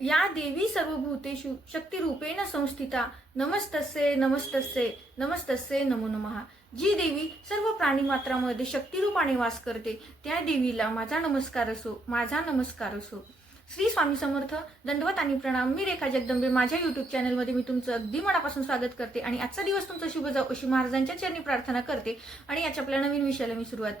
या देवी सर्वभूतेषु शक्तिरूपेण संस्थिता। नमस्तस्ये नमस्तस्ये नमस्तस्ये नमो नमः। जी देवी सर्व प्राणीमात्रामध्ये शक्तिरूपाने वास करते त्या देवीला माझा नमस्कार असो माझा नमस्कार असो. श्री स्वामी समर्थ दंडवत आणि प्रणाम. मी रेखा जगदंबे. माझ्या युट्यूब चॅनलमध्ये मी तुमचं अगदी मनापासून स्वागत करते आणि आजचा दिवस तुमचा शुभ जाऊ अशी महाराजांच्या चरणी प्रार्थना करते आणि याच्या आपल्या नवीन विषयाला मी सुरुवात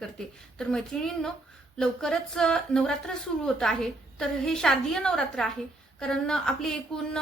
करते. तर मैत्रिणींनो लवकरच नवरात्र सुरू होत आहे. तर हे शारदीय नवरात्र आहे. कारण आपली एकूण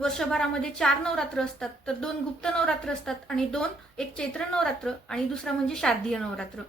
वर्षभरामध्ये चार नवरात्र असतात तर दोन गुप्त नवरात्र असतात आणि दोन एक चैत्र नवरात्र आणि दुसरा म्हणजे शारदीय नवरात्र.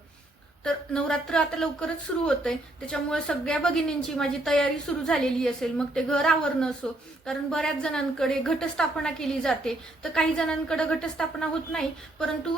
तर नवरात्र आता लवकरच सुरू होत आहे त्याच्यामुळे सगळ्या भगिनींची माझी तयारी सुरू झालेली असेल मग ते घर आवरणं असो. कारण बऱ्याच जणांकडे घटस्थापना केली जाते. तर काही जणांकडे घटस्थापना होत नाही परंतु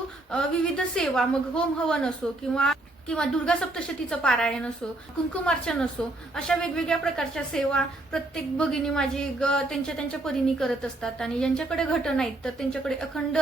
विविध सेवा मग होम हवन असो किंवा किंवा दुर्गा सप्तशतीचं पारायण असो कुंकुमार्चन असो अशा वेगवेगळ्या प्रकारच्या सेवा प्रत्येक भगिनी माझी ग- त्यांच्या त्यांच्या परीने करत असतात. आणि ज्यांच्याकडे घट नाहीत तर त्यांच्याकडे अखंड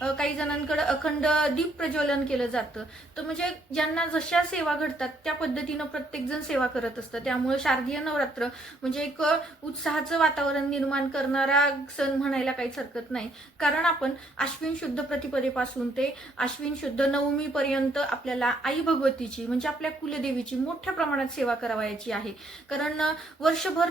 काही जणांकडे अखंड दीप प्रज्वलन केलं जातं. तर म्हणजे ज्यांना जशा सेवा घडतात त्या पद्धतीनं प्रत्येक जण सेवा करत असतं. त्यामुळे शारदीय नवरात्र म्हणजे एक उत्साहाचं वातावरण निर्माण करणारा सण म्हणायला काहीच हरकत नाही. कारण आपण अश्विन शुद्ध प्रतिपदेपासून ते अश्विन शुद्ध नवमीपर्यंत आपल्याला आई भगवतीची म्हणजे आपल्या कुलदेवीची मोठ्या प्रमाणात सेवा करावायची आहे. कारण वर्षभर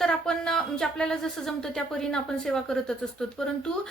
तर आपण म्हणजे आपल्याला जसं जमतं त्या परीनं आपण सेवा करतच असतो. परंतु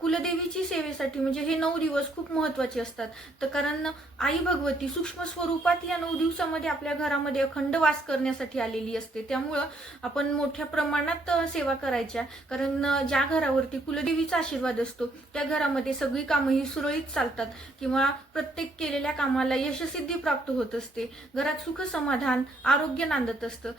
कुलदेवीची सेवेसाठी म्हणजे हे नऊ दिवस खूप महत्त्वाचे असतात. तर कारण आई भगवती सूक्ष्म स्वरूपात या नऊ दिवसामध्ये आपल्या घरामध्ये अखंड वास करण्यासाठी आलेली असते. त्यामुळं आपण मोठ्या प्रमाणात सेवा करायच्या. कारण ज्या घरावरती कुलदेवीचा आशीर्वाद असतो त्या घरामध्ये सगळी कामं ही सुरळीत चालतात. किंवा प्रत्येक केलेल्या कामाला यशसिद्धी प्राप्त होत असते. घरात सुख समाधान आरोग्य नांदत असतं.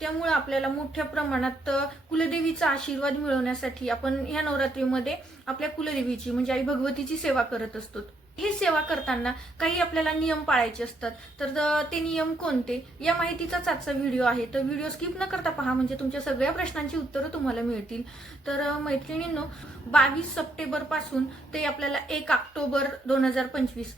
त्यामुळे आपल्याला मोठ्या प्रमाणात कुलदेवीचा आशीर्वाद मिळवण्यासाठी आपण ह्या नवरात्रीमध्ये आपल्या कुलदेवीची म्हणजे आई भगवतीची सेवा करत असतो. हे सेवा करताना काही आपल्याला नियम पाळायचे असतात. तर ते नियम कोणते? या माहितीचाच आजचा व्हिडिओ आहे. तर व्हिडिओ स्किप न करता पहा म्हणजे तुमच्या सगळ्या प्रश्नांची उत्तरं तुम्हाला मिळतील. तर मैत्रिणींनो बावीस सप्टेंबरपासून ते आपल्याला एक ऑक्टोबर दोन हजार पंचवीस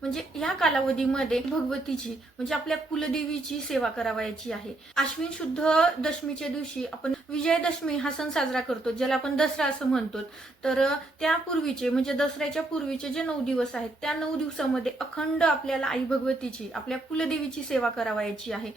म्हणजे ह्या कालावधीमध्ये भगवतीची म्हणजे आपल्या कुलदेवीची सेवा करावायची आहे. अश्विन शुद्ध दशमीच्या दिवशी आपण विजयादशमी हा सण साजरा करतो ज्याला आपण दसरा असं म्हणतो. तर त्यापूर्वीचे म्हणजे दसऱ्याच्या पूर्वीचे जे नऊ दिवस आहेत त्या नऊ दिवसामध्ये अखंड आपल्याला आई भगवतीची आपल्या कुलदेवीची सेवा करावायची आहे.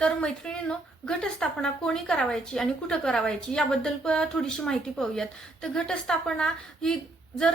तर मैत्रिणींनो घटस्थापना कोणी करावायची आणि कुठं करावायची याबद्दल थोडीशी माहिती पाहूयात. तर घटस्थापना ही जर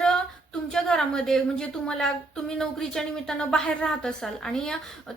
तुमच्या घरामध्ये म्हणजे तुम्हाला तुम्ही नोकरीच्या निमित्तानं बाहेर राहत असाल आणि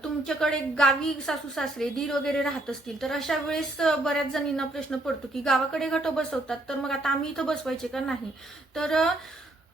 तुमच्याकडे गावी सासू सासरे दीर वगैरे राहत असतील तर अशा वेळेस बऱ्याच जणींना प्रश्न पडतो की गावाकडे घट बसवतात तर मग आता आम्ही इथं बसवायचे का नाही? तर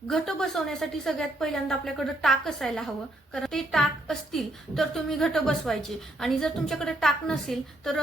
घट बसवण्यासाठी सगळ्यात पहिल्यांदा आपल्याकडे टाक असायला हवं. कारण ते टाक असतील तर तुम्ही घट बसवायचे. आणि जर तुमच्याकडे टाक नसेल तर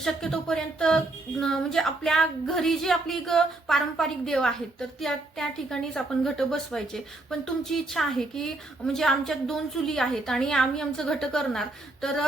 शक्यतोपर्यंत म्हणजे आपल्या घरी जे आपली पारंपरिक देव आहेत तर त्या त्या ठिकाणीच आपण घट बसवायचे. पण तुमची इच्छा आहे की म्हणजे आमच्यात दोन चुली आहेत आणि आम्ही आमचं घट करणार तर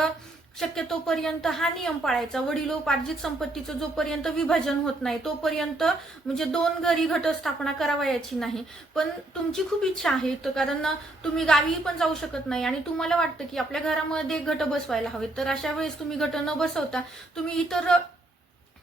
शक्यतोपर्यंत हा नियम पाळायचा. वडिलोपार्जित संपत्तीचं जोपर्यंत विभाजन होत नाही तोपर्यंत म्हणजे दोन घरी घटस्थापना करावयाची नाही. पण तुमची खूप इच्छा आहे तर कारण तुम्ही गावी पण जाऊ शकत नाही आणि तुम्हाला वाटतं की आपल्या घरामध्ये घट बसवायला हवेत. तर अशा वेळेस तुम्ही घट न बसवता तुम्ही इतर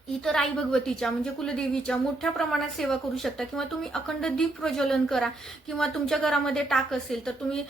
इतर आई भगवतीच्या म्हणजे कुलदेवीच्या मोठ्या प्रमाणात सेवा करू शकता किंवा तुम्ही अखंड दीप प्रज्वलन करा किंवा तुमच्या घरामध्ये टाक असेल तर तुम्ही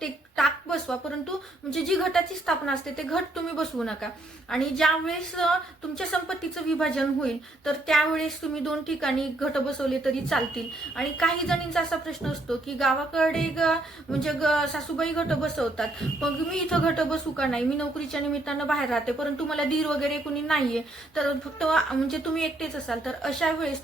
ते टाक बसवा. परंतु म्हणजे जी घटाची स्थापना असते ते घट तुम्ही बसवू नका. आणि ज्यावेळेस तुमच्या संपत्तीचं विभाजन होईल तर त्यावेळेस तुम्ही दोन ठिकाणी घट बसवले तरी चालतील. आणि काही जणींचा असा प्रश्न असतो की गावाकडे ग म्हणजे ग सासूबाई घट बसवतात. मग मी इथं घट बसू का नाही? मी नोकरीच्या निमित्तानं बाहेर राहते परंतु मला दीर वगैरे कोणी नाहीये. तर फक्त म्हणजे तुम्ही एकटेच असाल तर अशा वेळेस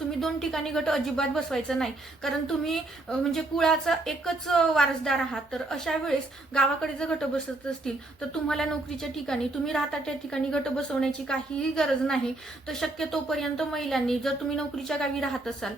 तुम्ही दोन ठिकाणी गट अजिबात बसवायचं नाही. कारण तुम्ही म्हणजे कुळाचा एकच वारसदार आहात तर अशा वेळेस गावाकडे जर गट बसत असतील तर तुम्हाला नोकरीच्या ठिकाणी तुम्ही राहता त्या ठिकाणी गट बसवण्याची काहीही गरज नाही. तर शक्यतोपर्यंत महिलांनी जर तुम्ही नोकरीच्या गावी राहत असाल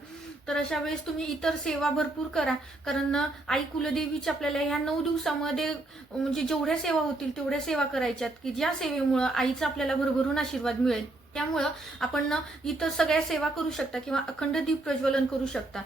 तर अशा वेळेस तुम्ही इतर सेवा भरपूर करा. कारण आई कुलदेवीची आपल्याला ह्या नऊ दिवसामध्ये म्हणजे जेवढ्या सेवा होतील तेवढ्या सेवा करायच्यात की ज्या सेवेमुळं आईचा आपल्याला भरभरून आशीर्वाद मिळेल. त्यामुळं आपण इथं इतर सगळ्या सेवा करू शकता किंवा अखंड दीप प्रज्वलन करू शकता.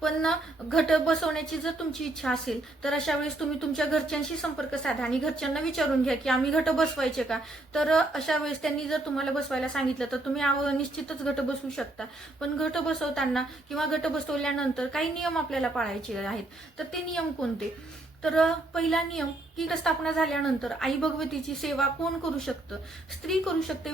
पण घट बसवण्याची जर तुमची इच्छा असेल तर अशा वेळेस तुम्ही तुमच्या घरच्यांशी संपर्क साधा आणि घरच्यांना विचारून घ्या की आम्ही घट बसवायचे का? तर अशा वेळेस त्यांनी जर तुम्हाला बसवायला सांगितलं तर तुम्ही आव- निश्चितच घट बसवू शकता. पण घट बसवताना किंवा घट बसवल्यानंतर काही नियम आपल्याला पाळायचे आहेत. तर ते नियम कोणते? तर पहिला नियम की स्थापना झाल्यानंतर आई भगवतीची सेवा कोण करू शकतं? स्त्री करू शकते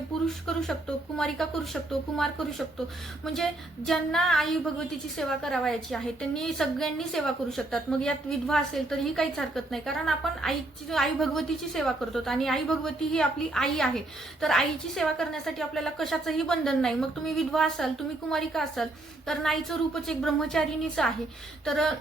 पुरुष करू शकतो कुमारिका करू शकतो कुमार करू शकतो. म्हणजे ज्यांना आई भगवतीची सेवा करावायची आहे त्यांनी सगळ्यांनी सेवा करू शकतात. मग यात विधवा असेल तरीही काहीच हरकत नाही. कारण आपण आईची आई भगवतीची सेवा करतो आणि आई भगवती ही आपली आई आहे. तर आईची सेवा करण्यासाठी आपल्याला कशाचंही बंधन नाही. मग तुम्ही विधवा असाल तुम्ही कुमारिका असाल तर नाईचं रूपच एक ब्रह्मचारिणीचं आहे. तर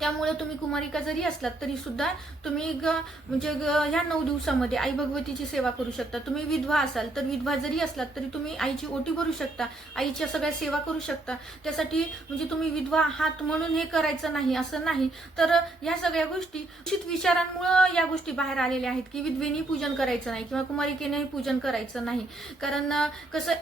त्यामुळे तुम्ही कुमारिका जरी असलात तरी सुद्धा तुम्ही ग- म्हणजे ग- ह्या नऊ दिवसामध्ये आई भगवतीची सेवा करू शकता. तुम्ही विधवा असाल तर विधवा जरी असलात तरी तुम्ही आईची ओटी भरू शकता. आईच्या सगळ्या सेवा करू शकता. त्यासाठी म्हणजे तुम्ही विधवा आहात म्हणून हे करायचं नाही असं नाही. तर ह्या सगळ्या गोष्टी निश्चित विचारांमुळं या गोष्टी बाहेर आलेल्या आहेत की विधवेनी पूजन करायचं नाही किंवा कुमारिकेनेही पूजन करायचं नाही. कारण कसं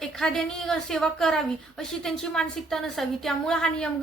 एखाद्याने सेवा करावी अशी त्यांची मानसिकता नसावी त्यामुळं हा नियम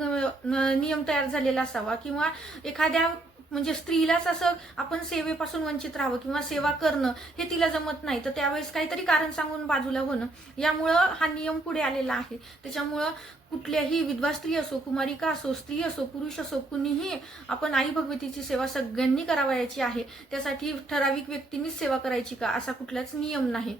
नियम तयार झालेला असावा किंवा एखाद्या म्हणजे स्त्रीलाच असं आपण सेवेपासून वंचित राहावं किंवा सेवा करणं हे तिला जमत नाही तर त्यावेळेस काहीतरी कारण सांगून बाजूला होणं यामुळं हा नियम पुढे आलेला आहे. त्याच्यामुळं कुठल्याही विधवा स्त्री असो कुमारिका असो स्त्री असो पुरुष असो कुणीही आपण आई भगवतीची सेवा सगळ्यांनी करावयाची आहे. त्यासाठी ठराविक व्यक्तींनीच सेवा करायची का? असा कुठलाच नियम नाही.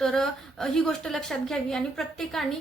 तर ही गोष्ट लक्षात घ्यावी आणि प्रत्येकाने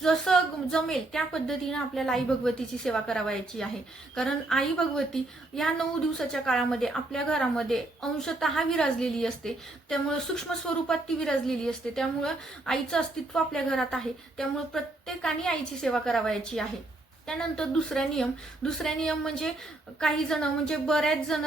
जसं जमेल त्या पद्धतीनं आपल्याला आई भगवतीची सेवा करावायची आहे. कारण आई भगवती या नऊ दिवसाच्या काळामध्ये आपल्या घरामध्ये अंशतः विराजलेली असते. त्यामुळं सूक्ष्म स्वरूपात ती विराजलेली असते. त्यामुळं आईचं अस्तित्व आपल्या घरात आहे. त्यामुळं प्रत्येकाने आईची सेवा करावायची आहे. त्यानंतर दुसरा नियम. दुसरा नियम म्हणजे काही जण म्हणजे बऱ्याच जण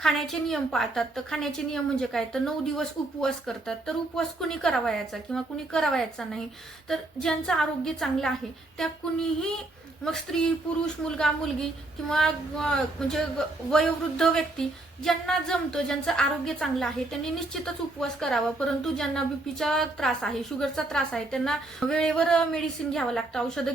खाण्याचे नियम पाळतात. तर खाण्याचे नियम म्हणजे काय? तर नऊ दिवस उपवास करतात. तर उपवास कुणी करावायचा किंवा कुणी करावयाचा नाही? तर ज्यांचं आरोग्य चांगलं आहे त्या कुणीही मग स्त्री पुरुष मुलगा मुलगी किंवा म्हणजे वयोवृद्ध व्यक्ती ज्यांना जमतं ज्यांचं आरोग्य चांगलं आहे त्यांनी निश्चितच उपवास करावा. परंतु ज्यांना बीपीचा त्रास आहे शुगरचा त्रास आहे त्यांना वेळेवर मेडिसिन घ्यावं लागतं औषधं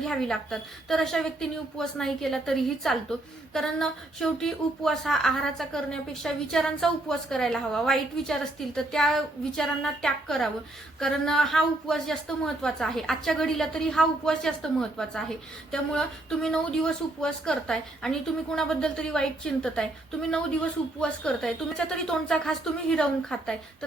घ्यावी लागतात. तर अशा व्यक्तींनी उपवास नाही केला तरीही चालतो. कारण शेवटी उपवास हा आहाराचा करण्यापेक्षा विचारांचा उपवास करायला हवा. वाईट विचार असतील तर त्या विचारांना त्याग करावं. कारण हा उपवास जास्त महत्त्वाचा आहे. आजच्या घडीला तरी हा उपवास जास्त महत्त्वाचा आहे. त्यामुळं तुम्ही नऊ दिवस उपवास करताय आणि तुम्ही कुणाबद्दल तरी वाईट चिंतताय. तुम्ही नऊ दिवस उपवास करताय तुमच्या तरी तोंडचा खास तुम्ही हिरावून खाताय तर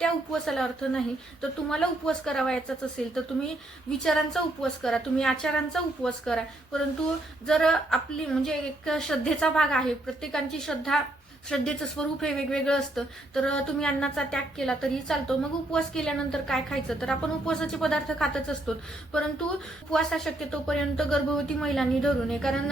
त्या उपवासाला अर्थ नाही. तर तुम्हाला उपवास करावायचाच असेल तर तुम्ही विचारांचा उपवास करा तुम्ही आचारांचा उपवास करा. परंतु जर आपली म्हणजे एक श्रद्धेचा भाग आहे प्रत्येकांची श्रद्धा श्रद्धेचं स्वरूप हे वेगवेगळं असतं. तर तुम्ही अन्नाचा त्याग केला तरी चालतो. मग उपवास केल्यानंतर काय खायचं? तर आपण उपवासाचे पदार्थ खातच असतो. परंतु उपवास हा शक्यतोपर्यंत गर्भवती महिलांनी धरू नये कारण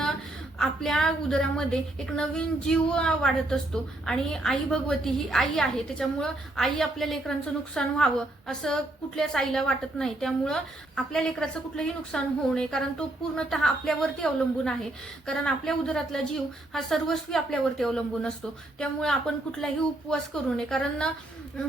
आपल्या उदरामध्ये एक नवीन जीव वाढत असतो. आणि आई भगवती ही आई आहे. त्याच्यामुळं आई आपल्या लेकरांचं नुकसान व्हावं असं कुठल्याच आईला वाटत नाही. त्यामुळं आपल्या लेकराचं कुठलंही नुकसान होऊ नये. कारण तो पूर्णतः आपल्यावरती अवलंबून आहे. कारण आपल्या उदरातला जीव हा सर्वस्वी आपल्यावरती अवलंबून असतो. त्यामुळे आपण कुठलाही उपवास करू नये. कारण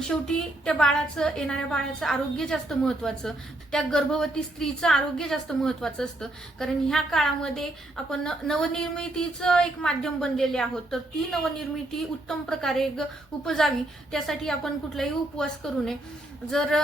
शेवटी त्या बाळाचं येणाऱ्या बाळाचं आरोग्य जास्त महत्वाचं त्या गर्भवती स्त्रीचं आरोग्य जास्त महत्वाचं असतं. कारण ह्या काळामध्ये आपण नवनिर्मितीचं एक माध्यम बनलेले आहोत. तर ती नवनिर्मिती उत्तम प्रकारे ग- उपजावी. त्यासाठी आपण कुठलाही उपवास करू नये. जर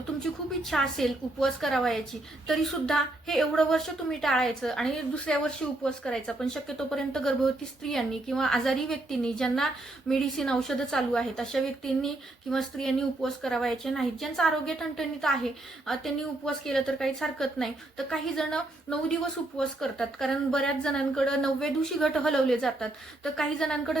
तुमची खूप इच्छा असेल उपवास करावयाची तरी सुद्धा हे एवढं वर्ष तुम्ही टाळायचं आणि दुसऱ्या वर्षी उपवास करायचा. पण शक्यतोपर्यंत गर्भवती स्त्रियांनी किंवा आजारी व्यक्तींनी ज्यांना मेडिसिन औषधं चालू आहेत अशा व्यक्तींनी किंवा स्त्रियांनी उपवास करावायचे नाहीत. ज्यांचं आरोग्य ठणठणीत आहे त्यांनी उपवास केलं तर काहीच हरकत नाही. तर काही जण नऊ दिवस उपवास करतात कारण बऱ्याच जणांकडे नवव्या दिवशी घट हलवले जातात. तर काही जणांकडे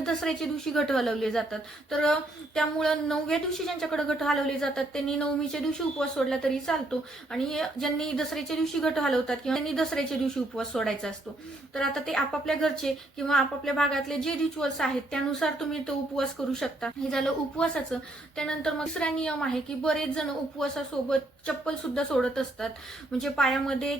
दसऱ्याच्या दिवशी घट हलवले जातात. तर त्यामुळं नवव्या दिवशी ज्यांच्याकडे घट हलवले जातात ते त्यांनी नवमीच्या दिवशी उपवास सोडला तरी चालतो. आणि ज्यांनी दसऱ्याच्या दिवशी घट हलवतात किंवा त्यांनी दसऱ्याच्या दिवशी उपवास सोडायचा असतो. तर आता ते आपापल्या घरचे किंवा आपापल्या भागातले जे रिच्युअल्स आहेत त्यानुसार तुम्ही तो उपवास करू शकता. हे झालं उपवासाचं. त्यानंतर मग दुसरा नियम आहे की बरेच जण उपवासासोबत चप्पल सुद्धा सोडत असतात. म्हणजे पायामध्ये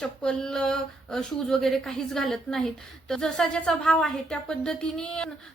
चप्पल शूज वगैरे काहीच घालत नाहीत. तर जसा ज्याचा भाव आहे त्या पद्धतीने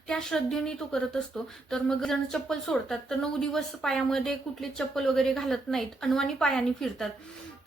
त्या श्रद्धेने तो करत असतो. तर मग जण चप्पल सोडतात. तर नऊ दिवस पायामध्ये कुठली चप्पल वगैरे घालत नाहीत. अनवाणी पायाने फिरतात.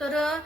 तर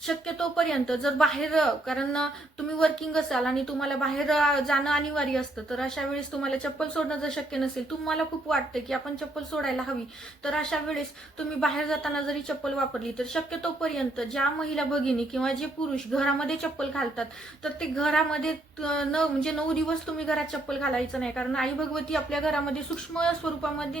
शक्यतोपर्यंत जर बाहेर कारण तुम्ही वर्किंग असाल आणि तुम्हाला बाहेर जाणं अनिवार्य असतं तर अशा वेळेस तुम्हाला चप्पल सोडणं जर शक्य नसेल तुम्हाला खूप वाटतं की आपण चप्पल सोडायला हवी तर अशा वेळेस तुम्ही बाहेर जाताना जरी चप्पल वापरली तर शक्यतोपर्यंत ज्या महिला भगिनी किंवा जे पुरुष घरामध्ये चप्पल घालतात तर ते घरामध्ये न म्हणजे नऊ दिवस तुम्ही घरात चप्पल घालायचं नाही कारण आई भगवती आपल्या घरामध्ये सूक्ष्म स्वरूपामध्ये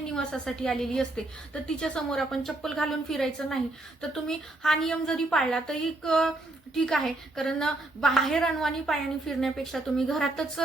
निवासासाठी आलेली असते तर तिच्या समोर आपण चप्पल घालून फिरायचं नाही तर तुम्ही हा नियम जरी पाळला तरी एक, अं, ठीक आहे. कारण बाहेर अनवाणी पायाने फिरण्यापेक्षा तुम्ही घरातच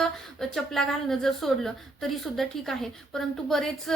चपला घालणं जर सोडलं तरी सुद्धा ठीक आहे. परंतु बरेच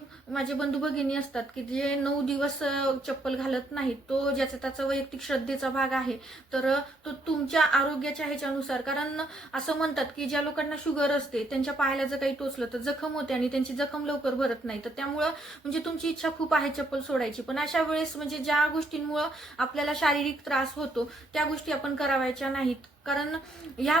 माझे बंधू भगिनी असतात की जे नऊ दिवस चप्पल घालत नाहीत. तो ज्याचा त्याचा वैयक्तिक श्रद्धेचा भाग आहे. तर तो तुमच्या आरोग्याच्या ह्याच्यानुसार कारण असं म्हणतात की ज्या लोकांना शुगर असते त्यांच्या पायाला जर काही टोचलं तर जखम होते आणि त्यांची जखम लवकर भरत नाही. तर त्यामुळं म्हणजे तुमची इच्छा खूप आहे चप्पल सोडायची. पण अशा वेळेस म्हणजे ज्या गोष्टींमुळं आपल्याला शारीरिक त्रास होतो त्या गोष्टी आपण करावायच्या नाहीत. कारण या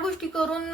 गोष्टी करून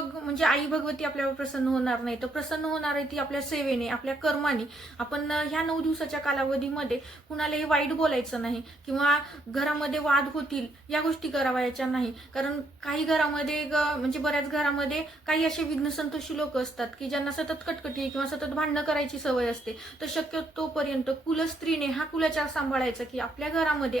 म्हणजे आई भगवती आपल्यावर प्रसन्न होणार नाही. तर प्रसन्न होणार आहे ती आपल्या सेवेने आपल्या कर्माने. आपण ह्या नऊ दिवसाच्या कालावधीमध्ये कुणालाही वाईट बोलायचं नाही किंवा घरामध्ये वाद होतील या गोष्टी करावायच्या नाही. कारण काही घरामध्ये ग- म्हणजे बऱ्याच घरामध्ये काही असे विघ्नसंतोषी लोक असतात की ज्यांना सतत कटकटी किंवा सतत भांडणं करायची सवय असते. तर शक्यतोपर्यंत कुलस्त्रीने हा कुलाचार सांभाळायचा की आपल्या घरामध्ये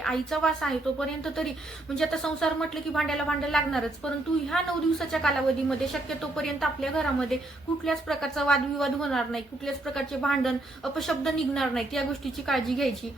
आईचा वास आहे तोपर्यंत तरी म्हणजे आता संसार म्हटलं की भांड्याला भांडं लागणारच. परंतु ह्या नऊ दिवसाच्या कालावधीमध्ये शक्यतोपर्यंत आपल्या घरामध्ये कुठल्याच प्रकारचा वादविवाद होणार नाही कुठल्याच प्रकारचे भांडण अपशब्द निघणार नाहीत या गोष्टीची काळजी घ्यायची.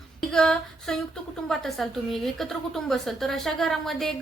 संयुक्त कुटुंबात असाल तुम्ही एकत्र कुटुंब असाल तर अशा घरामध्ये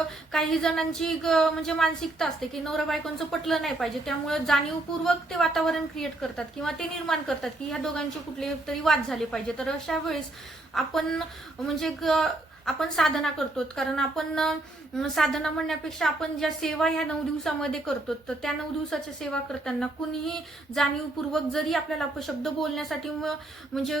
काही जणांची म्हणजे मानसिकता असते की नवरा बायकोंचं पटलं नाही पाहिजे त्यामुळे जाणीवपूर्वक ते वातावरण क्रिएट करतात किंवा ते निर्माण करतात की ह्या दोघांचे कुठले तरी वाद झाले पाहिजे. तर अशा वेळेस आपण म्हणजे ग- आपण साधना करतो कारण आपण साधना म्हणण्यापेक्षा आपण ज्या सेवा ह्या नऊ दिवसामध्ये करतो तर त्या नऊ दिवसाच्या सेवा करताना कुणीही जाणीवपूर्वक जरी आपल्याला अपशब्द बोलण्यासाठी म्हणजे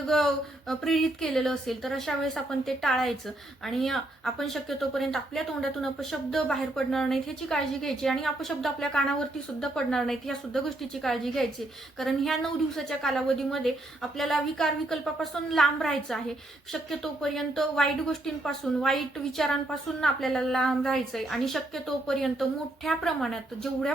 ग- प्रेरित केलेलं असेल तर अशा वेळेस आपण ते टाळायचं. आणि आपण शक्यतोपर्यंत आपल्या तोंडातून अपशब्द बाहेर पडणार नाहीत ह्याची काळजी घ्यायची. आणि अपशब्द आपल्या कानावरती सुद्धा पडणार नाहीत या सुद्धा गोष्टीची काळजी घ्यायची. कारण ह्या नऊ दिवसाच्या कालावधीमध्ये आपल्याला विकार विकल्पापासून लांब राहायचं आहे. शक्यतोपर्यंत वाईट गोष्टींपासून वाईट विचारांपासून आपल्याला लांब राहायचंय. आणि शक्यतोपर्यंत मोठ्या प्रमाणात जेवढ्या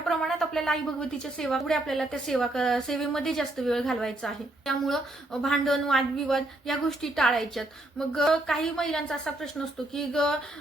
प्रमाणात आपल्याला आई भगवतीच्या सेवा पुढे आपल्याला त्या सेवा सेवेमध्ये जास्त वेळ घालवायचा आहे. त्यामुळं भांडण वादविवाद या गोष्टी टाळायच्यात. मग काही महिलांचा असा प्रश्न असतो की ग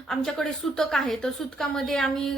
आमच्याकडे सुतक आहे तर सुतकामध्ये आम्ही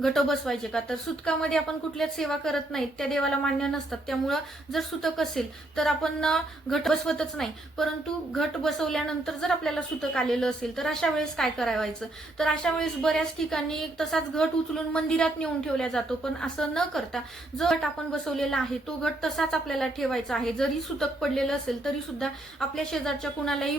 घट बसवायचे का? तर सुतकामध्ये आपण कुठल्याच सेवा करत नाहीत त्या देवाला मान्य नसतात. त्यामुळं जर सुतक असेल तर आपण घट बसवतच नाही. परंतु घट बसवल्यानंतर जर आपल्याला सुतक आलेलं असेल तर अशा अशा वेळेस काय करावायचं तर अशा वेळेस बऱ्याच ठिकाणी तसाच घट उचलून मंदिरात नेऊन ठेवला जातो. पण असं न करता जो घट आपण बसवलेला आहे तो घट तसाच आपल्याला ठेवायचा आहे. जरी सुतक पडलेलं असेल तरी सुद्धा आपल्या शेजारच्या कुणालाही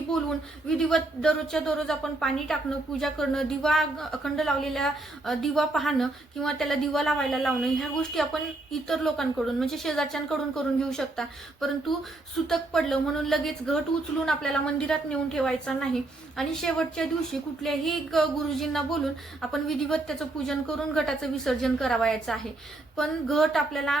बोलवून विधिवत दररोजच्या दररोज आपण पाणी टाकणं पूजा करणं दिवा अखंड लावलेल्या दिवा पाहणं किंवा त्याला दिवा लावायला लावणं ह्या गोष्टी आपण इतर लोकांकडून म्हणजे शेजारच्यांकडून करून घेऊ शकता. परंतु सुतक पडलं म्हणून लगेच घट उचलून आपल्याला मंदिरात नेऊन ठेवायचा नाही. आणि शेवटच्या दिवशी कुठल्याही ग- गुरुजींना बोलून आपण विधिवत त्याचं पूजन करून घटाचं विसर्जन करावायचं आहे. पण घट आपल्याला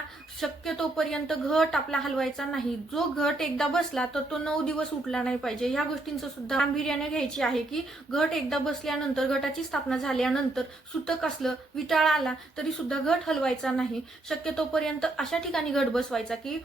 शक्यतोपर्यंत घट आपला हलवायचा नाही. जो घट एकदा बसला तर तो नऊ दिवस उठला नाही पाहिजे. ह्या गोष्टींचं सुद्धा गांभीर्याने घ्यायची आहे की घट एकदा बसल्यानंतर घटाची स्थापना झाल्यानंतर सुतक असलं विटाळ आला तरी सुद्धा घट हलवायचा नाही. शक्यतोपर्यंत अशा ठिकाणी घट बसवायचा की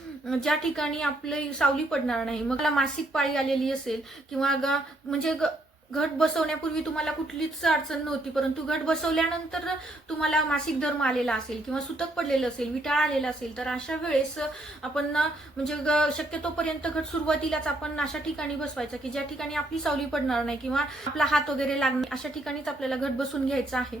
ज्या ठिकाणी आपली सावली पडणार नाही. मग मला मासिक पाळी आलेली असेल किंवा ग- म्हणजे ग- घट बसवण्यापूर्वी तुम्हाला कुठलीच अडचण नव्हती परंतु घट बसवल्यानंतर तुम्हाला मासिक धर्म आलेला असेल किंवा सुतक पडलेलं असेल विटाळ आलेला असेल तर अशा वेळेस आपण म्हणजे शक्यतोपर्यंत घट सुरुवातीलाच आपण अशा ठिकाणी बसवायचा की ज्या ठिकाणी आपली सावली पडणार नाही किंवा आपला हात वगैरे लागणे अशा ठिकाणीच आपल्याला घट बसून घ्यायचा आहे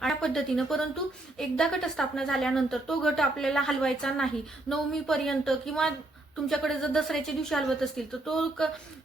अशा पद्धतीनं. परंतु एकदा घटस्थापना झाल्यानंतर तो घट आपल्याला हलवायचा नाही. नवमीपर्यंत किंवा तुमच्याकडे जर दसऱ्याच्या दिवशी हलवत असतील तर तो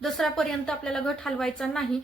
दसऱ्यापर्यंत आपल्याला घट हलवायचा नाही.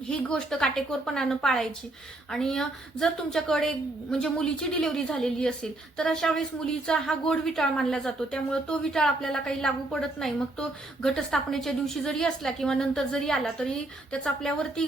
ही गोष्ट काटेकोरपणानं पाळायची. आणि जर तुमच्याकडे म्हणजे मुलीची डिलिव्हरी झालेली असेल तर अशा वेळेस मुलीचा हा गोड विटाळ मानला जातो. त्यामुळे तो विटाळ आपल्याला काही लागू पडत नाही. मग तो घटस्थापनेच्या दिवशी जरी असला किंवा नंतर जरी आला तरी त्याचा आपल्यावरती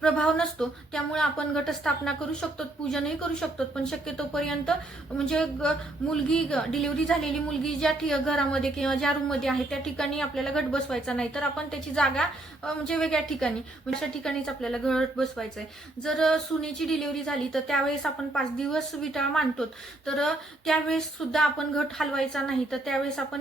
प्रभाव नसतो. त्यामुळे आपण गटस्थापना करू शकतो पूजनही करू शकतो पण शक्यतोपर्यंत म्हणजे ग- मुलगी डिलिव्हरी झालेली मुलगी ज्या ठि- घरामध्ये किंवा ज्या रूममध्ये आहे त्या ठिकाणी आपल्याला घट बसवायचा नाही. तर आपण त्याची जागा म्हणजे वेगळ्या ठिकाणी म्हणजे अशा ठिकाणीच आपल्याला घट बसवायचं आहे जर सुनेची डिलिव्हरी झाली तर त्यावेळेस आपण पाच दिवस विटाळ मानतो. तर त्यावेळेस सुद्धा आपण घट हलवायचा नाही. तर त्यावेळेस आपण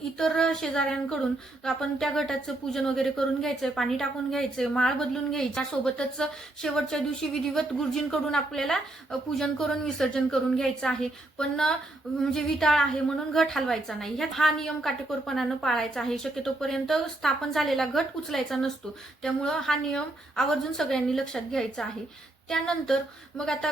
इतर शेजाऱ्यांकडून आपण त्या घटाचं पूजन वगैरे करून घ्यायचंय पाणी टाकून घ्यायचंय माळ बदलून घ्यायची. सोबतच शेवटच्या दिवशी विधिवत गुरुजींकडून आपल्याला पूजन करून विसर्जन करून घ्यायचं आहे. पण म्हणजे विटाळ आहे म्हणून घट हलवायचा नाही. ह्यात हा नियम काटेकोरपणानं पाळायचा आहे. शक्यतोपर्यंत स्थापन झालेला घट उचलायचा नसतो. त्यामुळं हा नियम आवर्जून सगळ्यांनी लक्षात घ्यायचा आहे. त्यानंतर मग आता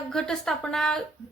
घटस्थापना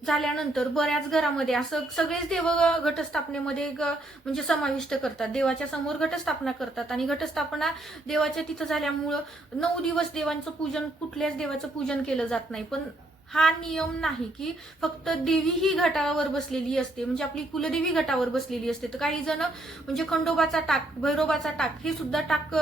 झाल्यानंतर बऱ्याच घरामध्ये असं सगळेच देव घटस्थापनेमध्ये ग- म्हणजे समाविष्ट करतात. देवाच्या समोर घटस्थापना करतात आणि घटस्थापना देवाच्या तिथं झाल्यामुळं नऊ दिवस देवांचं पूजन कुठल्याच देवाचं पूजन केलं जात नाही. पण हा नियम नाही की फक्त देवी ही घटावर बसलेली असते. म्हणजे आपली कुलदेवी घटावर बसलेली असते. तर काही जण म्हणजे खंडोबाचा टाक भैरोबाचा टाक हे सुद्धा टाक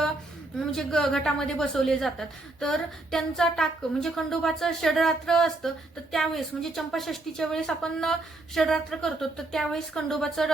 म्हणजे ग- घटामध्ये बसवले जातात. तर त्यांचा टाक म्हणजे खंडोबाचं षडरात्र असतं. तर त्यावेळेस म्हणजे चंपाषष्टीच्या वेळेस आपण षडरात्र करतो. तर त्यावेळेस खंडोबाचं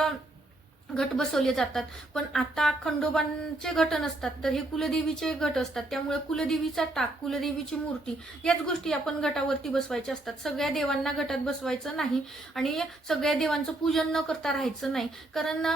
घट बसवले जातात. पण आता खंडोबांचे घट नसतात तर हे कुलदेवीचे घट असतात. त्यामुळे कुलदेवीचा टाक कुलदेवीची मूर्ती याच गोष्टी आपण घटावरती बसवायच्या असतात. सगळ्या देवांना घटात बसवायचं नाही आणि सगळ्या देवांचं पूजन न करता राहायचं नाही. कारण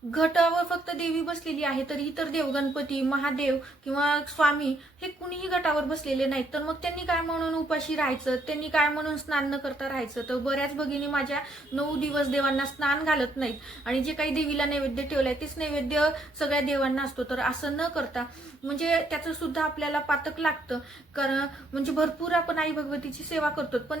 घटावर फक्त देवी बसलेली आहे तर इतर देवगणपती महादेव किंवा स्वामी हे कुणीही घटावर बसलेले नाहीत. तर मग त्यांनी काय म्हणून उपाशी राहायचं? त्यांनी काय म्हणून स्नान न करता राहायचं? तर बऱ्याच भगिनी माझ्या नऊ दिवस देवांना स्नान घालत नाहीत. आणि जे काही देवीला नैवेद्य ठेवलंय तेच नैवेद्य सगळ्या देवांना असतो. तर असं न करता म्हणजे त्याचं सुद्धा आपल्याला पातक लागतं. कारण म्हणजे भरपूर आपण आई भगवतीची सेवा करतो. पण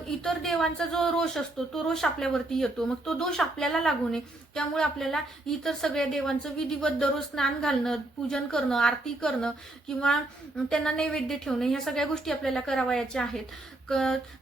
इतर देवांचा जो रोष असतो तो रोष आपल्यावरती येतो. मग तो दोष आपल्याला लागू नये. त्यामुळे आपल्याला इतर सगळ्या देवांचं विधिवत दररोज स्नान घालणं पूजन करणं आरती करणं किंवा त्यांना नैवेद्य ठेवणं ह्या सगळ्या गोष्टी आपल्याला करावयाच्या आहेत.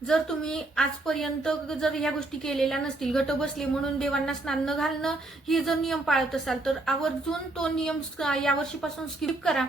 जर तुम्ही आजपर्यंत जर ह्या गोष्टी केलेल्या नसतील घट बसले म्हणून देवांना स्नान न घालणं ही जर नियम पाळत असाल तर आवर्जून तो नियम यावर्षीपासून स्किप करा.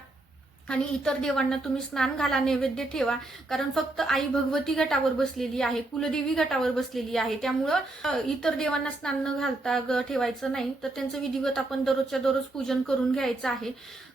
आणि इतर देवांना तुम्ही स्नान घाला नैवेद्य ठेवा. कारण फक्त आई भगवती घटावर बसलेली आहे कुलदेवी घटावर बसलेली आहे. त्यामुळं इतर देवांना स्नान न घालता ग- ठेवायचं नाही. तर त्यांचं विधिवत आपण दररोजच्या दररोज पूजन करून घ्यायचं आहे.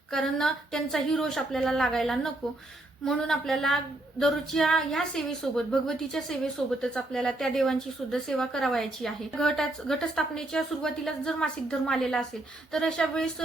कारण त्यांचाही रोष आपल्याला लागायला नको. म्हणून आपल्याला दररोजच्या ह्या सेवेसोबत भगवतीच्या सेवेसोबतच आपल्याला त्या देवांची सुद्धा सेवा करावायची आहे. घटाच घटस्थापनेच्या सुरुवातीलाच जर मासिक धर्म आलेला असेल तर अशा वेळेस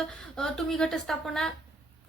तुम्ही घटस्थापना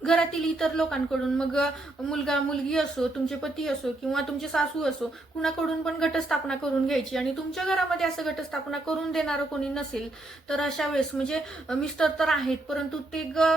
घरातील इतर लोकांकडून मग मुलगा मुलगी असो तुमचे पती असो किंवा तुमचे सासू असो कुणाकडून पण घटस्थापना करून घ्यायची आणि तुमच्या घरामध्ये असं घटस्थापना करून देणारं कोणी नसेल तर अशा वेळेस म्हणजे मिस्टर तर आहेत परंतु ते ग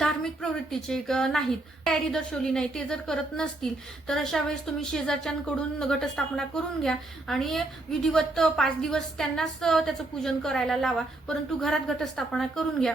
धार्मिक प्रवृत्तीचे नाहीत. तयारी दर्शवली नाही ते जर करत नसतील तर अशा वेळेस तुम्ही शेजारच्यांकडून घटस्थापना करून घ्या आणि विधिवत पाच दिवस त्यांनाच त्याचं पूजन करायला लावा परंतु घरात घटस्थापना करून घ्या.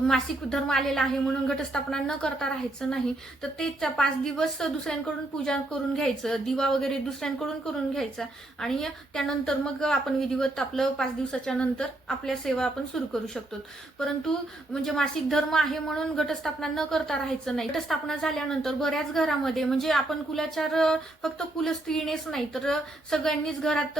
मासिक धर्म आलेला आहे म्हणून घटस्थापना न करता राहायचं नाही तर ते पाच दिवस दुसऱ्यांकडून पूजा करून घ्यायचं दिवा वगैरे दुसऱ्यांकडून करून घ्यायचा. आणि त्यानंतर मग आपण विधिवत आपलं पाच दिवसाच्या नंतर आपल्या सेवा आपण सुरू करू शकतो. परंतु म्हणजे मासिक धर्म आहे म्हणून घटस्थापना न करता राहायचं नाही. घटस्थापना झाल्यानंतर बऱ्याच घरामध्ये म्हणजे आपण कुलाचार फक्त कुल स्त्रीनेच नाही तर सगळ्यांनीच घरात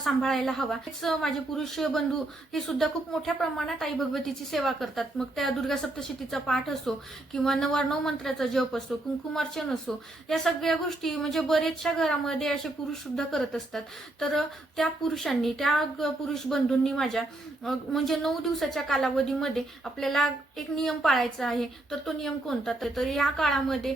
सांभाळायला हवा. हेच माझे पुरुष बंधू हे सुद्धा खूप मोठ्या प्रमाणात आई भगवतीची सेवा करतात. मग त्या दुर्गा सप्तशतीचा पाठ असो किंवा नऊ मंत्राचा जप असो कुंकुमार्चन असो या सगळ्या गोष्टी म्हणजे बरेचशा घरामध्ये असे पुरुष सुद्धा करत असतात. तर त्या पुरुषांनी त्या पुरुष बंधूंनी माझ्या म्हणजे नऊ दिवसाच्या कालावधीमध्ये आपल्याला एक नियम पाळायचा आहे. तर तो नियम कोणता? तर तर या काळामध्ये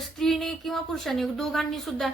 स्त्रीने किंवा पुरुषाने दोघांनी सुद्धा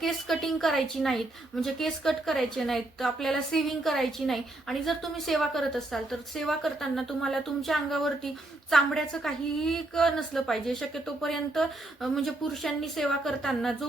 केस कटिंग करायची नाहीत. म्हणजे केस कट करायचे नाहीत. तर आपल्याला सेव्हिंग करायची नाही. आणि जर तुम्ही सेवा करत असाल तर सेवा करताना तुम्हाला तुमच्या अंगावरती चांबड्याचं काहीही क नसलं पाहिजे. शक्यतोपर्यंत म्हणजे पुरुषांनी सेवा करताना जो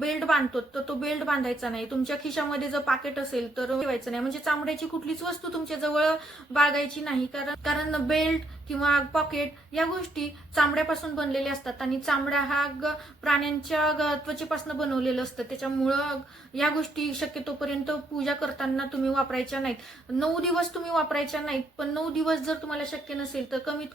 बेल्ट बांधतो तर तो बेल्ट बांधायचा नाही. तुमच्या खिशामध्ये जर पाकिट असेल तर ठेवायचं नाही. म्हणजे चामड्याची कुठलीच वस्तू तुमच्या जवळ बाळगायची नाही. कारण कारण बेल्ट किंवा पॉकेट या गोष्टी चामड्यापासून बनलेल्या असतात. आणि चामडा हा ग- प्राण्यांच्या त्वचेपासून बनवलेलं असतं. त्याच्यामुळं या गोष्टी शक्यतोपर्यंत पूजा करताना तुम्ही वापरायच्या नाहीत. नऊ दिवस तुम्ही वापरायच्या नाहीत पण नऊ दिवस जर तुम्हाला शक्य नसेल तर कमीत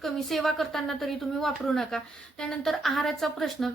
कमी सेवा करताना तरी तुम्ही वापरू नका. त्यानंतर आहाराचा प्रश्न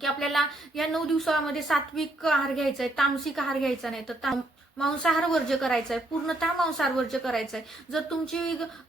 की आपल्याला या नऊ दिवसामध्ये सात्विक आहार घ्यायचा आहे तामसिक आहार घ्यायचा नाही तर ताम- मांसाहार वर्ज्य करायचा आहे पूर्णतः मांसाहार वर्ज्य करायचा आहे जर तुमची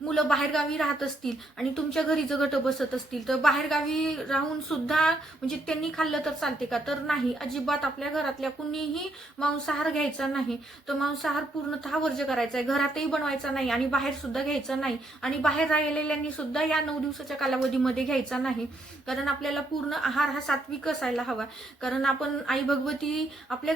मुलं बाहेरगावी राहत असतील आणि तुमच्या घरी जर गट बसत असतील तर बाहेरगावी राहून सुद्धा म्हणजे त्यांनी खाल्लं तर चालते का? तर नाही. अजिबात आपल्या घरातल्या कुणीही मांसाहार घ्यायचा नाही. तर मांसाहार पूर्णतः वर्ज्य करायचा आहे घरातही बनवायचा नाही आणि बाहेर सुद्धा घ्यायचा नाही. आणि बाहेर राहिलेल्यांनी सुद्धा या नऊ दिवसाच्या कालावधीमध्ये घ्यायचा नाही. कारण आपल्याला पूर्ण आहार हा सात्विक असायला हवा. कारण आपण आई भगवती आपल्या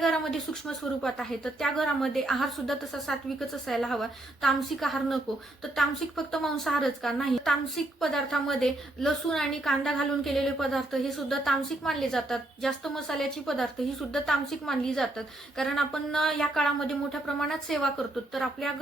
घरामध्ये सूक्ष्म स्वरूपात आहे तर त्या घरामध्ये आहार सुद्धा तसा सात्विकच असायला हवा. तामसिक आहार नको. तर तामसिक फक्त मांसाहारच का? नाही. तामसिक पदार्थामध्ये लसूण आणि कांदा घालून केलेले पदार्थ हे सुद्धा तामसिक मानले जातात. जास्त मसाल्याची पदार्थ ही सुद्धा तामसिक मानली जातात. कारण आपण या काळामध्ये मोठ्या प्रमाणात सेवा करतो. तर आपल्या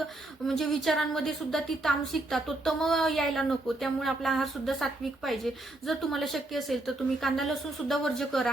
म्हणजे विचारांमध्ये सुद्धा ती तामसिकता तो तम यायला नको. त्यामुळे आपला आहार सुद्धा सात्विक पाहिजे. जर तुम्हाला शक्य असेल तर तुम्ही कांदा लसूण सुद्धा वर्ज करा.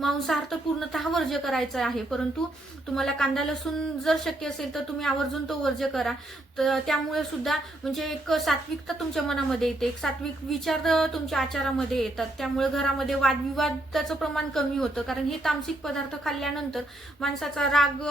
मांसाहार तर पूर्णतः वर्ज्य करायचा आहे परंतु तुम्हाला कांदा लसूण जर शक्य असेल तर तुम्ही आवर्जून तो वर्ज्य करा. तर त्यामुळे सुद्धा म्हणजे एक सात्विकता तुमच्या मनामध्ये येते एक सात्विक विचार तुमच्या आचारामध्ये येतात. त्यामुळे घरामध्ये वादविवादाचं प्रमाण कमी होतं कारण हे तामसिक पदार्थ खाल्ल्यानंतर माणसाचा राग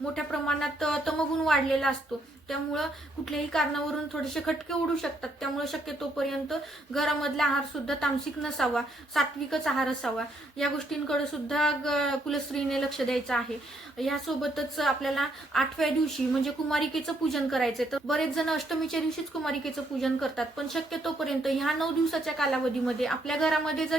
मोठ्या प्रमाणात तमगून तमगुण वाढलेला असतो. त्यामुळं कुठल्याही कारणावरून थोडेसे खटके उडू शकतात. त्यामुळे शक्यतोपर्यंत घरामधला आहार सुद्धा तामसिक नसावा सात्विकच आहार असावा. या गोष्टींकडे सुद्धा ग- कुलस्त्रीने लक्ष द्यायचं आहे. यासोबतच आपल्याला आठव्या दिवशी म्हणजे कुमारिकेचं पूजन करायचंय. तर बरेच जण अष्टमीच्या दिवशीच कुमारिकेचं पूजन करतात. पण शक्यतोपर्यंत ह्या नऊ दिवसाच्या कालावधीमध्ये आपल्या घरामध्ये जर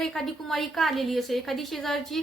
एखादी कुमारिका आलेली असेल एखादी शेजारची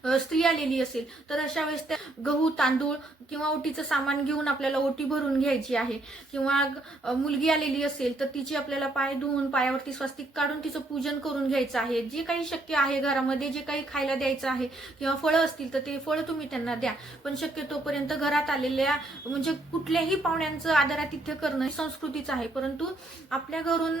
स्त्री आलेली असेल तर अशा वेळेस त्या गहू तांदूळ किंवा ओटीचं सामान घेऊन आपल्याला ओटी भरून घ्यायची आहे. किंवा मुलगी आलेली असेल तर तिची आपल्याला पाय धुवून पायावरती स्वस्तिक काढून तिचं पूजन करून घ्यायचं आहे. जे काही शक्य आहे घरामध्ये जे काही खायला द्यायचं आहे किंवा फळं असतील तर ते फळं तुम्ही त्यांना द्या. पण शक्यतोपर्यंत घरात आलेल्या म्हणजे कुठल्याही पाहुण्यांचं आदरातिथ्य करणं ही संस्कृतीच आहे. परंतु आपल्या घरून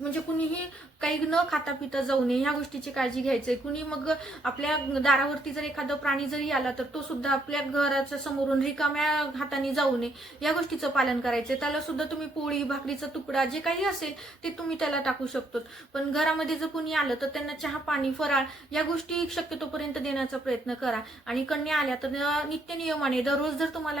म्हणजे कुणीही काही न खाता पिता जाऊ नये ह्या गोष्टीची काळजी घ्यायची कुणी मग आपल्या दारावरती जर एखादा प्राणी जरी आला तर तो सुद्धा आपल्या घराच्या समोरून रिकाम्या हाताने जाऊ नये. या गोष्टीचं पालन करायचं त्याला सुद्धा तुम्ही पोळी भाकरीचा तुकडा जे काही असेल ते तुम्ही त्याला टाकू शकतो पण घरामध्ये जर कोणी आलं तर त्यांना चहा पाणी फराळ या गोष्टी शक्यतोपर्यंत देण्याचा प्रयत्न करा. आणि कन्या आल्या तर नित्य नियमाने दररोज जर तुम्हाला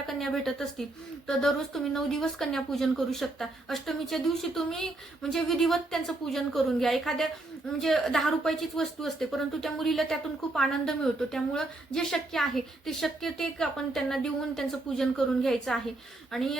कन्या भेटत असतील तर दररोज तुम्ही नऊ दिवस कन्या पूजन करू शकता. अष्टमीच्या दिवशी तुम्ही म्हणजे विधिवत त्यांचं पूजन करून घ्या. एखाद्या म्हणजे दहा रुपयाचीच वस्तू असते परंतु त्या मुलीला त्यातून खूप आनंद मिळतो. त्यामुळं जे शक्य आहे ते शक्य ते आपण त्यांना देऊन त्यांचं पूजन करून घ्यायचं आहे. आणि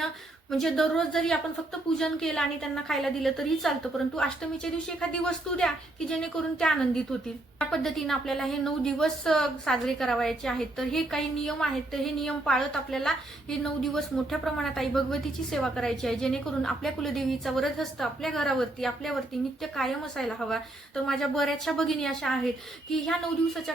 म्हणजे दररोज जरी आपण फक्त पूजन केलं आणि त्यांना खायला दिलं तरी चालतं परंतु अष्टमीच्या दिवशी एखादी वस्तू द्या की जेणेकरून त्या आनंदित होतील. त्या पद्धतीने आपल्याला हे नऊ दिवस साजरे करावायचे आहेत. तर हे काही नियम आहेत. तर हे नियम पाळत आपल्याला हे नऊ दिवस मोठ्या प्रमाणात आई भगवतीची सेवा करायची आहे. जेणेकरून आपल्या कुलदेवीचा वरद हस्त आपल्या घरावरती आपल्यावरती नित्य कायम असायला हवा. तर माझ्या बऱ्याचशा भगिनी अशा आहेत की ह्या नऊ दिवसाच्या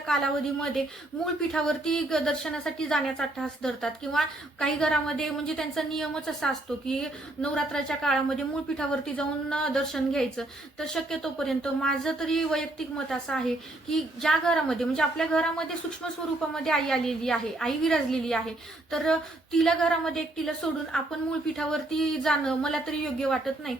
कालावधीमध्ये मूळ पीठावरती ग- दर्शनासाठी जाण्याचा ठास धरतात किंवा काही घरामध्ये म्हणजे त्यांचा नियमच असा असतो की नवरात्राच्या काळामध्ये मूळ पीठावरती जाऊन दर्शन घ्यायचं. तर शक्यतोपर्यंत माझं तरी वैयक्तिक मत असं आहे की ज्या घरामध्ये म्हणजे आपल्या घरामध्ये सूक्ष्म स्वरूपामध्ये आई आलेली आहे आई विराजलेली आहे तर तिला घरामध्ये एकटीला सोडून आपण मूळ पीठावरती जाणं मला तरी योग्य वाटत नाही.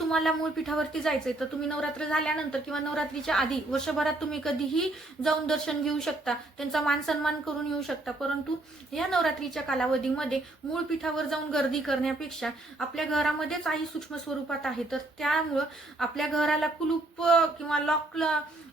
तुम्हाला मूळ पीठावरती जायचंय तर तुम्ही नवरात्र झाल्यानंतर किंवा नवरात्रीच्या आधी वर्षभरात तुम्ही कधीही जाऊन दर्शन घेऊ शकता त्यांचा मान सन्मान करून येऊ शकता परंतु या नवरात्रीच्या कालावधीमध्ये मूळ पीठावर जाऊन गर्दी करण्यापेक्षा आपल्या घरामध्येच आई सूक्ष्म स्वरूपात आहे तर त्यामुळं आपल्या घराला कुलूप किंवा लॉक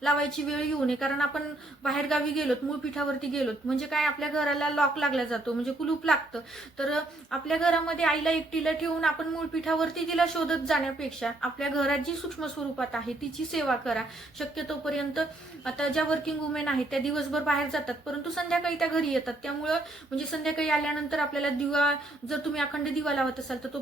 लावायची वेळ येऊ नये. कारण आपण बाहेरगावी गेलोत मूळ पीठावरती गेलोत म्हणजे काय आपल्या घराला लॉक लागला जातो म्हणजे कुलूप लागतं. तर आपल्या घरामध्ये आईला एकटीला ठेवून आपण मूळ पीठावरती तिला शोधत जाण्यापेक्षा आपल्या घरात जी सूक्ष्म स्वरूपात आहे तिची सेवा करा. शक्यतोपर्यंत आता ज्या वर्किंग वुमेन आहेत त्या दिवसभर बाहेर जातात परंतु संध्याकाळी त्या घरी येतात. त्यामुळं म्हणजे संध्याकाळी आल्यानंतर आपल्याला दिवा जर तुम्ही अखंड दिवा लावत असाल तर तो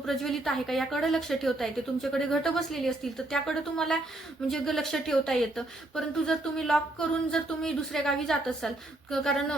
प्रज्वलित आहे का? याकडे लक्ष ठेवता येते. तुमच्याकडे घट बसलेली असतील तर त्याकडे तुम्हाला म्हणजे लक्ष ठेवता येतं. परंतु जर तुम्ही लॉक करून जर तुम्ही दुसऱ्या गावी जात असाल कारण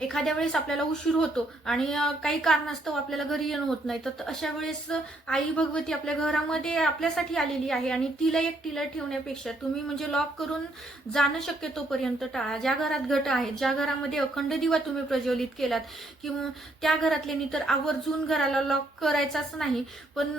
एखाद्या वेळेस आपल्याला उशीर होतो आणि काही कारणास्तव आपल्याला घरी येणं होत नाही तर अशा वेळेस आई भगवती आपल्या घरामध्ये आपल्यासाठी आलेली आहे आणि तिला एकटीला ठेवण्यापेक्षा तुम्ही म्हणजे लॉक करून जाणं शक्यतोपर्यंत टाळा. ज्या घरात घट आहेत ज्या घरामध्ये अखंड दिवा तुम्ही प्रज्वलित केलात किंवा त्या घरातल्यांनी तर आवर्जून घराला लॉक करायचाच नाही पण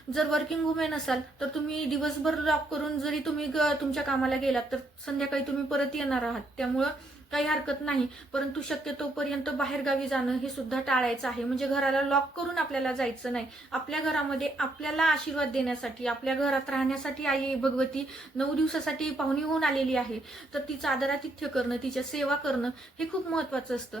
जर वर्किंग वुमेन असाल तर तुम्ही दिवसभर लॉक करून जरी तुम्ही ग- तुमच्या कामाला गेलात तर संध्याकाळी तुम्ही परत येणार आहात. त्यामुळं काही हरकत नाही. परंतु शक्यतोपर्यंत बाहेरगावी जाणं हे सुद्धा टाळायचं आहे. म्हणजे घराला लॉक करून आपल्याला जायचं नाही. आपल्या घरामध्ये आपल्याला आशीर्वाद देण्यासाठी आपल्या घरात राहण्यासाठी आई भगवती नऊ दिवसासाठी पाहुणी होऊन आलेली आहे. तर तिचं आदरातिथ्य करणं तिच्या सेवा करणं हे खूप महत्वाचं असतं.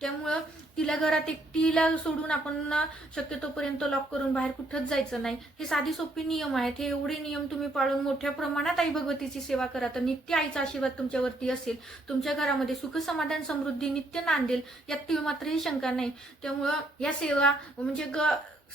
त्यामुळं तिला घरात एकटीला सोडून आपण शक्यतोपर्यंत लॉक करून बाहेर कुठंच जायचं नाही. हे साधे सोपे नियम आहेत. हे एवढे नियम तुम्ही पाळून मोठ्या प्रमाणात आई भगवतीची सेवा करा. तर नित्य आईचा आशीर्वाद तुमच्यावरती असेल. तुमच्या घरामध्ये सुख समाधान समृद्धी नित्य नांदेल यात ती मात्रही शंका नाही. त्यामुळं या सेवा म्हणजे ग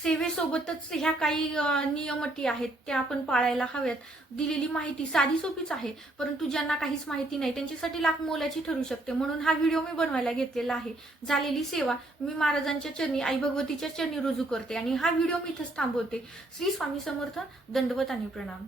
सेवेसोबतच ह्या काही अ, नियम अटी आहेत त्या आपण पाळायला हव्यात. दिलेली माहिती साधी सोपीच आहे परंतु ज्यांना काहीच माहिती नाही त्यांच्यासाठी लाख मोलाची ठरू शकते. म्हणून हा व्हिडिओ मी बनवायला घेतलेला आहे. झालेली सेवा मी महाराजांच्या चरणी आई भगवतीच्या चरणी रुजू करते आणि हा व्हिडिओ मी इथंच थांबवते. श्री स्वामी समर्थ दंडवत आणि प्रणाम.